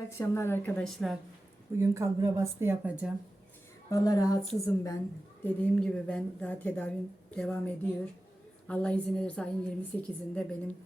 İyi akşamlar arkadaşlar. Bugün kalbura bastı yapacağım. Vallahi rahatsızım ben. Dediğim gibi ben daha tedavim devam ediyor. Allah izin verirse ayın 28'inde benim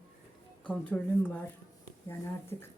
kontrolüm var. Yani artık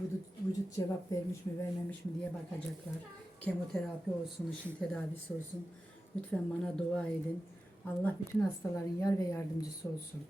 vücut, vücut cevap vermiş mi vermemiş mi diye bakacaklar. Kemoterapi olsun, işin tedavisi olsun. Lütfen bana dua edin. Allah bütün hastaların yar ve yardımcısı olsun.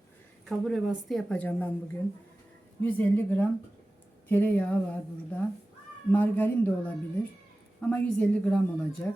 Kalbura bastı yapacağım ben bugün. 150 gram tereyağı var burada. Margarin de olabilir. Ama 150 gram olacak.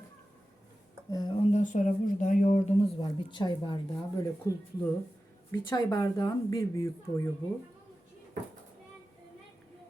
Ee, ondan sonra burada yoğurdumuz var. Bir çay bardağı böyle kulplu. Bir çay bardağın bir büyük boyu bu.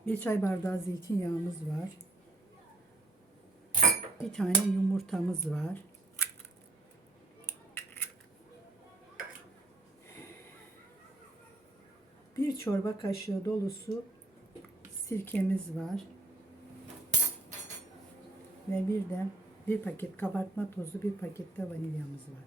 Bir çay bardağı zeytinyağımız var. Bir tane yumurtamız var. Bir çorba kaşığı dolusu sirkemiz var. Ve bir de bir paket kabartma tozu, bir paket de vanilyamız var.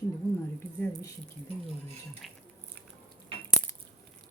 Şimdi bunları güzel bir şekilde yoğuracağım.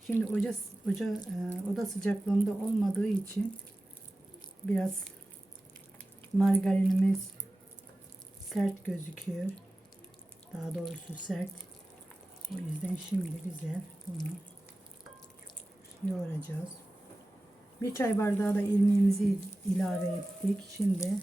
Şimdi oca, oca e, oda sıcaklığında olmadığı için biraz margarinimiz sert gözüküyor. Daha doğrusu sert. O yüzden şimdi güzel bunu yoğuracağız. Bir çay bardağı da irmiğimizi ilave ettik. Şimdi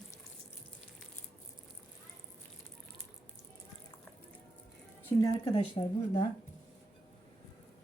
Şimdi arkadaşlar burada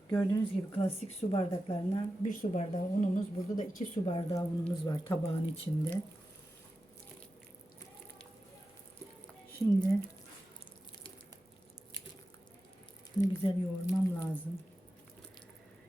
gördüğünüz gibi klasik su bardaklarına bir su bardağı unumuz. Burada da iki su bardağı unumuz var tabağın içinde. Şimdi bunu güzel yoğurmam lazım.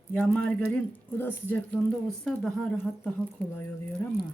Ya margarin oda sıcaklığında olsa daha rahat daha kolay oluyor ama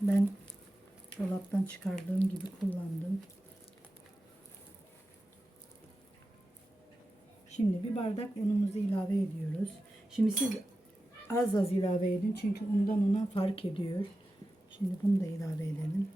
ben dolaptan çıkardığım gibi kullandım. Şimdi bir bardak unumuzu ilave ediyoruz. Şimdi siz az az ilave edin çünkü undan una fark ediyor. Şimdi bunu da ilave edelim.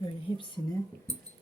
Böyle hepsini.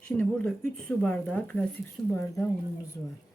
Şimdi burada 3 su bardağı klasik su bardağı unumuz var.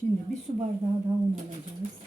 Şimdi bir su bardağı daha un alacağız.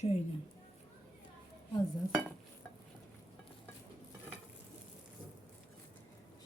Şöyle. Az az.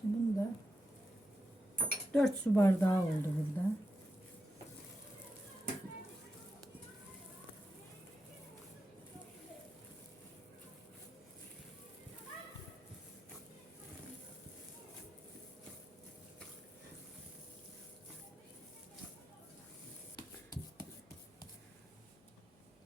Şimdi bunu da 4 su bardağı oldu burada.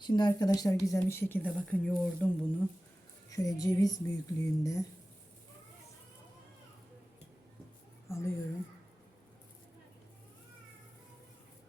Şimdi arkadaşlar güzel bir şekilde bakın yoğurdum bunu. Şöyle ceviz büyüklüğünde alıyorum.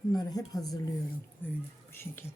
Bunları hep hazırlıyorum böyle bu şekil.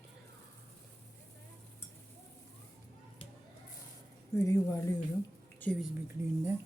Böyle yuvarlıyorum ceviz büyüklüğünde.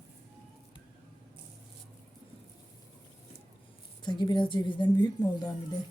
Sanki biraz cevizden büyük mü oldu bir de?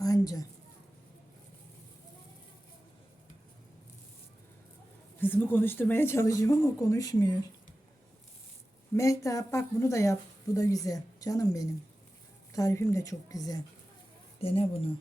Anca. Kızımı konuşturmaya çalışıyorum ama konuşmuyor. Mehtap bak bunu da yap. Bu da güzel. Canım benim. Tarifim de çok güzel. Dene bunu.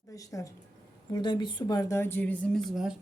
Arkadaşlar burada bir su bardağı cevizimiz var.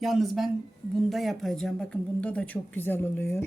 Yalnız ben bunda yapacağım. Bakın bunda da çok güzel oluyor.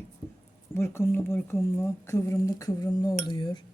Burkumlu burkumlu, kıvrımlı kıvrımlı oluyor.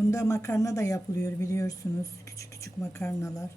Bunda makarna da yapılıyor biliyorsunuz. Küçük küçük makarnalar.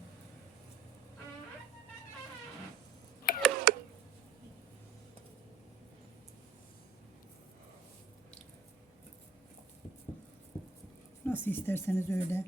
Nasıl isterseniz öyle.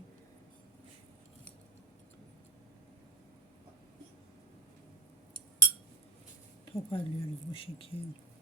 Toparlıyoruz bu şekilde.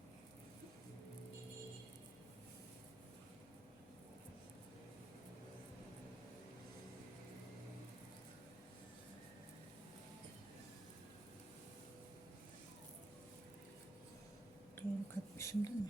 Doğru katmışım değil mi?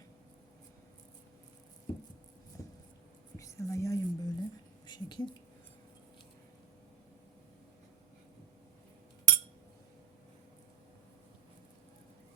Güzel ayayım böyle bu şekil.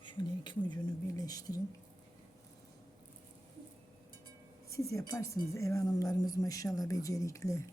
Şöyle iki ucunu birleştirin. Siz yaparsınız. Ev hanımlarımız maşallah becerikli.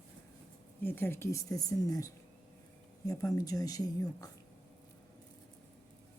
Yeter ki istesinler. Yapamayacağı şey yok.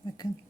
Bakın.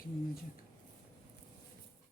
Şekil olacak.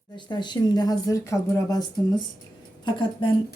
Arkadaşlar şimdi hazır kalbura bastığımız. Fakat ben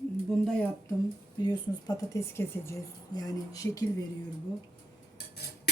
bunda yaptım. Biliyorsunuz patates keseceğiz. Yani şekil veriyor bu.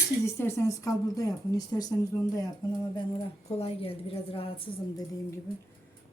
Siz isterseniz kalburda yapın, isterseniz onu da yapın ama ben ona kolay geldi. Biraz rahatsızım dediğim gibi.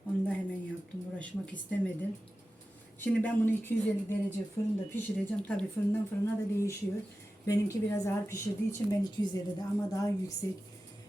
Onu da hemen yaptım. Uğraşmak istemedim. Şimdi ben bunu 250 derece fırında pişireceğim. Tabii fırından fırına da değişiyor. Benimki biraz ağır pişirdiği için ben 250'de ama daha yüksek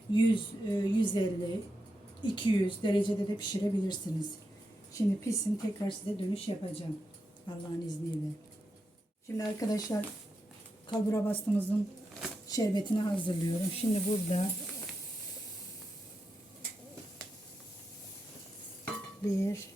100, e, 150, 200 derecede de pişirebilirsiniz. Şimdi pişsin tekrar size dönüş yapacağım. Allah'ın izniyle. Şimdi arkadaşlar kalbura bastığımızın şerbetini hazırlıyorum. Şimdi burada bir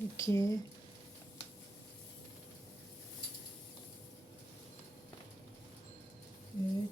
iki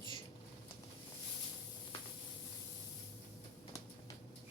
üç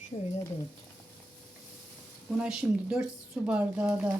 şöyle dört buna şimdi 4 su bardağı da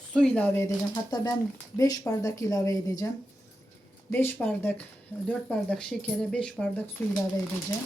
su ilave edeceğim. Hatta ben 5 bardak ilave edeceğim. 5 bardak 4 bardak şekere 5 bardak su ilave edeceğim.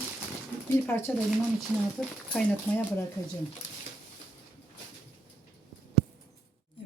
Bir parça da limon içine atıp kaynatmaya bırakacağım.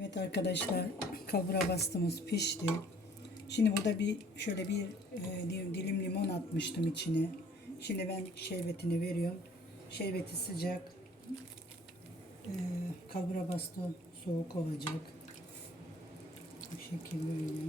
Evet arkadaşlar kalbura bastığımız pişti. Şimdi burada bir şöyle bir e, dilim, limon atmıştım içine. Şimdi ben şerbetini veriyorum. Şerbeti sıcak. E, kalbura bastı soğuk olacak. Bu şekilde böyle.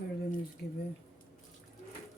Gördüğünüz gibi.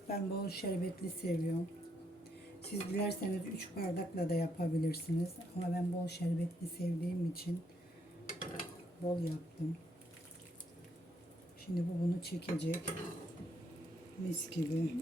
Ben bol şerbetli seviyorum. Siz dilerseniz 3 bardakla da yapabilirsiniz. Ama ben bol şerbetli sevdiğim için bol yaptım. Şimdi bu bunu çekecek. Mis gibi.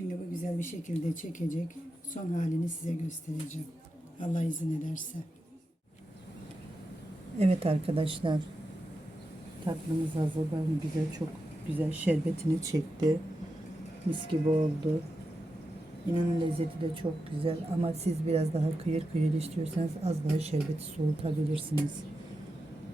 Şimdi bu güzel bir şekilde çekecek. Son halini size göstereceğim. Allah izin ederse. Evet arkadaşlar. Tatlımız hazır. Ben güzel çok güzel şerbetini çekti. Mis gibi oldu. İnanın lezzeti de çok güzel ama siz biraz daha kıyır kıyır istiyorsanız az daha şerbeti soğutabilirsiniz.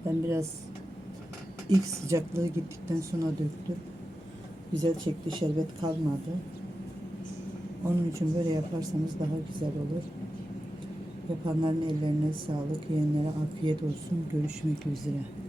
Ben biraz ilk sıcaklığı gittikten sonra döktüm. Güzel çekti şerbet kalmadı. Onun için böyle yaparsanız daha güzel olur. Yapanların ellerine sağlık, yiyenlere afiyet olsun. Görüşmek üzere.